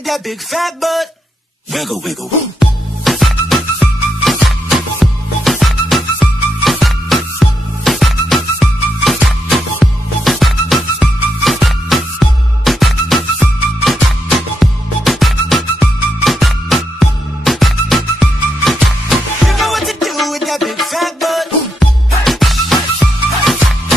with that big fat butt. Wiggle, wiggle, woo.